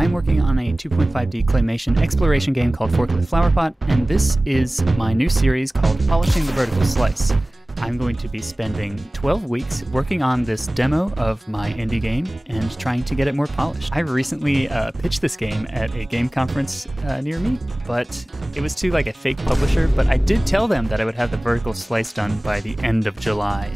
I'm working on a 2.5D claymation exploration game called Forklift Flowerpot, and this is my new series called Polishing the Vertical Slice. I'm going to be spending 12 weeks working on this demo of my indie game and trying to get it more polished. I recently uh, pitched this game at a game conference uh, near me, but it was to like a fake publisher. But I did tell them that I would have the vertical slice done by the end of July,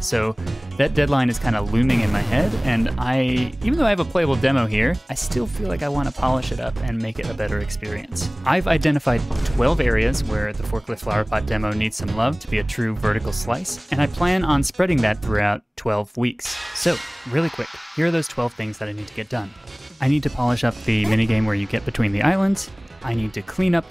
so that deadline is kind of looming in my head. And I, even though I have a playable demo here, I still feel like I want to polish it up and make it a better experience. I've identified 12 areas where the Forklift Flowerpot demo needs some love to be a true vertical slice and I plan on spreading that throughout 12 weeks. So, really quick, here are those 12 things that I need to get done. I need to polish up the minigame where you get between the islands, I need to clean up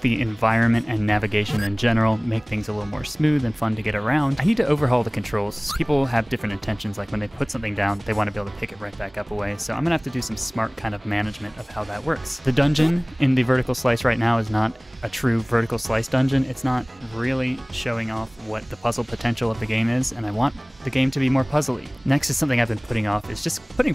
the environment and navigation in general, make things a little more smooth and fun to get around. I need to overhaul the controls. People have different intentions, like when they put something down, they want to be able to pick it right back up away, so I'm gonna have to do some smart kind of management of how that works. The dungeon in the vertical slice right now is not a true vertical slice dungeon. It's not really showing off what the puzzle potential of the game is, and I want the game to be more puzzly. Next is something I've been putting off is just putting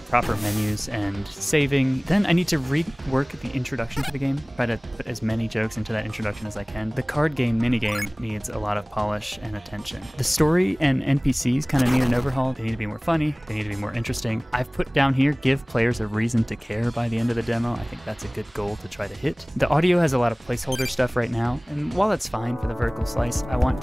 proper menus and saving. Then I need to rework the introduction to the game, try to put as many jokes into that introduction as I can. The card game minigame needs a lot of polish and attention. The story and NPCs kind of need an overhaul. They need to be more funny, they need to be more interesting. I've put down here, give players a reason to care by the end of the demo. I think that's a good goal to try to hit. The audio has a lot of placeholder stuff right now, and while that's fine for the vertical slice, I want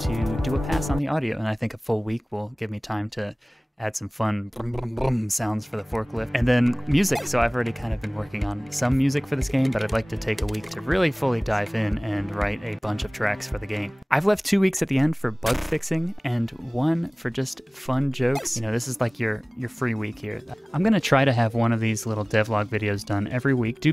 to do a pass on the audio, and I think a full week will give me time to add some fun brum, brum, brum sounds for the forklift. And then music. So I've already kind of been working on some music for this game, but I'd like to take a week to really fully dive in and write a bunch of tracks for the game. I've left two weeks at the end for bug fixing and one for just fun jokes. You know, this is like your, your free week here. I'm gonna try to have one of these little devlog videos done every week. Do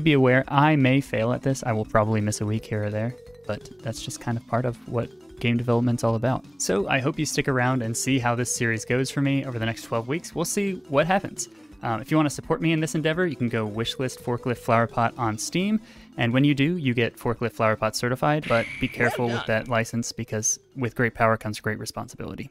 be aware, I may fail at this. I will probably miss a week here or there, but that's just kind of part of what game development's all about. So I hope you stick around and see how this series goes for me over the next 12 weeks. We'll see what happens. Um, if you want to support me in this endeavor, you can go wishlist Forklift Flowerpot on Steam. And when you do, you get Forklift Flowerpot certified, but be careful with that license because with great power comes great responsibility.